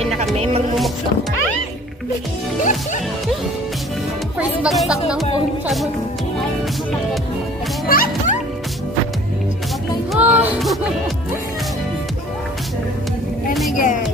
First bagsak ng phone siya. And again.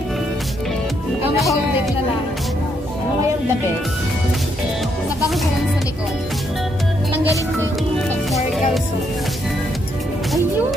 Oh my Complete God. na lang. Ano yung the best? Nakakasalan sa likod. Tinanggalin ko yung More calcium. Ayun!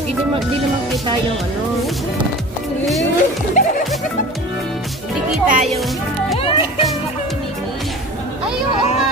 Hindi naman kita yung ano. Yung... Ay, oo nga!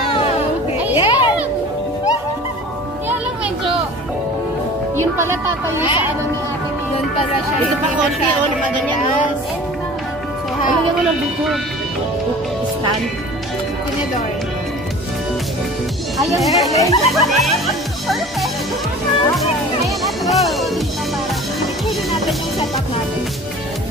Ayan! Kaya lang medyo... Yun pala tatayo sa ano ni ate Doon pala siya. Ito pa konti, oh, lima ganyan, oh. So, Ano ha? mo ng video? Stand. Tinidor. Ayun! Ayan. Ayun! Ayan at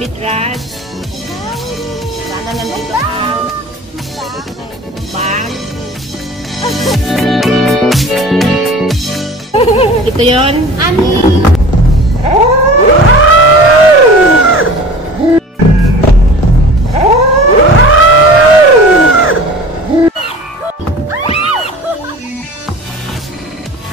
Kami, Raj. Sana nandito ka. Bang. Ito yon. Ani!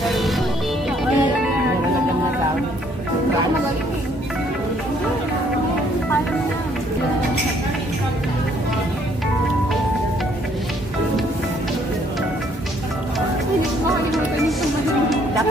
Dapat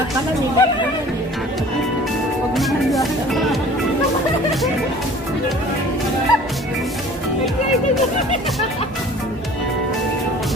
pala nila. Huwag mo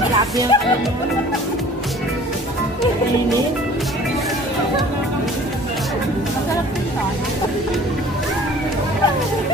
Grabe yung ano. Init.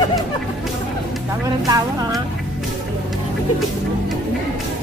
Tawa ng tawa ha.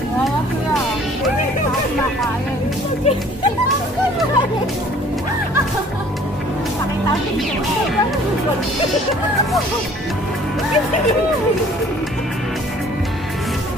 Wala siya. Ako makain.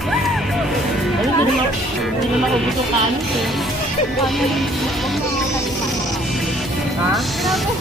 Ay, hindi naman, hindi naman ubus yung kanin eh. Ha?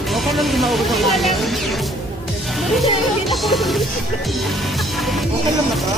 Okay lang di maubos yung kanin. Okay lang ba to?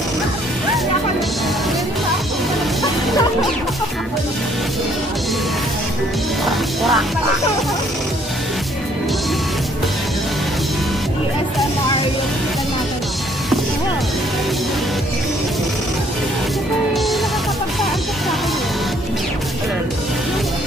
ASMR yung kita natin. ah. Saka nakakapagpaantok sa akin yun. Alam.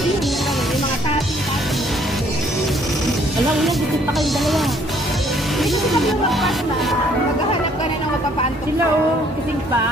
Yung mga tati, tati. Alam, wala, dito pa kayong dalawa. Maghahanap ka na ng magpapaantok. Sila oh, kising pa.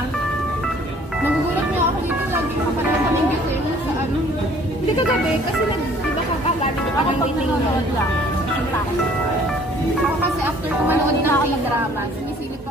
Nagugulat niya ako dito. Lagi kapanood kami gising sa ano. Hindi ka gabi kasi nag, di ba kakagabi ka Ako ng pag meeting nanonood mo. lang. Sinta ako. Kasi after ko manood ng K-drama, sinisilip ako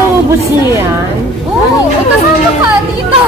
Naubos niya yan? Oo, oh, kasama ka dito.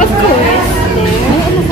of course.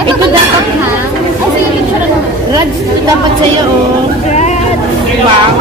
Ito dapat ha? Ay, sige, picture na naman. Rads, ito dapat sa'yo, oh. Rads. Wow.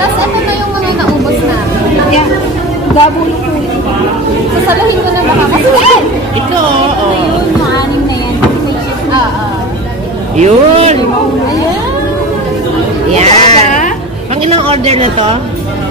Tapos ito na yung mga naubos na. Yeah. Gabuli ko. Sasaluhin ko na baka kasi yan. Oh. Ito, oo. Ito na yun, yung anim na yan. Oo. Uh, Yun. Ayan. Yan. Pang ilang order na to?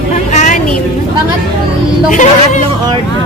Pang-anim. Pangatlong Pangatlong order.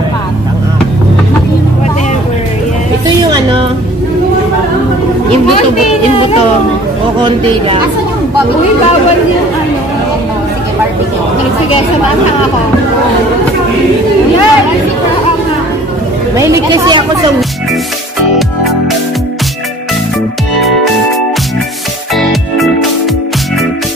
Whatever. Yes. Ito yung ano, yung buto, yung buto. O, konti lang. Asan yung bubble? Uy, bawal yung ano. Sige, barbecue. Sige, samahan ako. Yan! Mahilig kasi ako sa